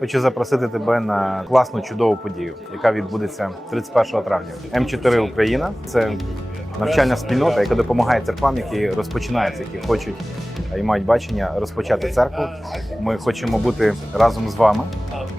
Хочу запросити тебе на класну чудову подію, яка відбудеться 31 травня. М4 Україна це навчальна спільнота, яка допомагає церквам, які розпочинаються, які хочуть і мають бачення розпочати церкву. Ми хочемо бути разом з вами.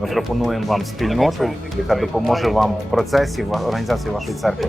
Ми пропонуємо вам спільноту, яка допоможе вам в процесі в організації вашої церкви.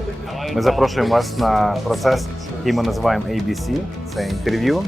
Ми запрошуємо вас на процес, який ми називаємо ABC. Це інтерв'ю,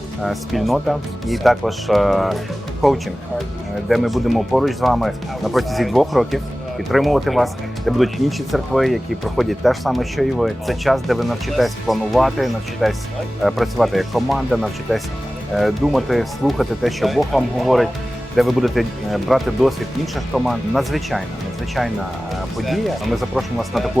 е, спільнота і також е, коучинг, е, де ми будемо поруч з вами на протязі двох років. Підтримувати вас, де будуть інші церкви, які проходять те ж саме, що і ви. Це час, де ви навчитесь планувати, навчитесь е, працювати як команда, навчитесь е, думати, слухати те, що Бог вам говорить, де ви будете брати досвід інших команд. Надзвичайна, надзвичайна подія. Ми запрошуємо вас на таку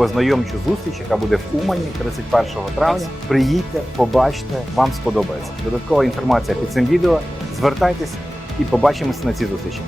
ознайомчу зустріч, яка буде в Умані 31 травня. Приїдьте, побачте, вам сподобається. Додаткова інформація під цим відео. Звертайтесь і побачимося на цій зустрічі.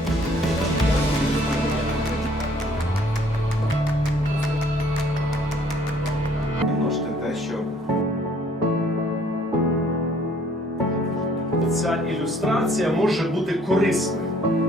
Ця ілюстрація може бути корисною.